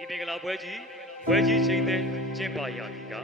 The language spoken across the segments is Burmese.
ဤမင်္ဂလာပွဲကြီးပွဲကြီးချိန်တဲ့ကျင်းပရသည်က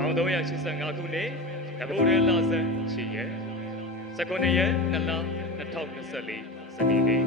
1385ခုနှစ်တဘိုးရဲလဆန်း8ရက်19ရက်2လ2024စနေနေ့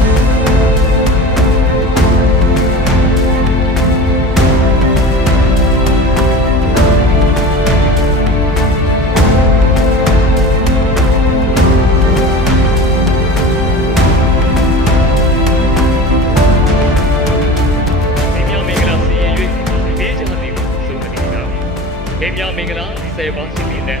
ဒေမြောင်မင်္ဂလာဆယ်ပါးရှိနေတဲ့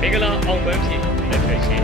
မင်္ဂလာအောင်ပန်းဖြင့်လက်ထက်ရှိ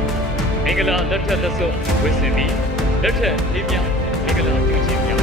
မင်္ဂလာလက်ထက်လက်စွပ်ဝစ်စင်ပြီးလက်ထက်လေးမြောင်မင်္ဂလာပြုခြင်းများ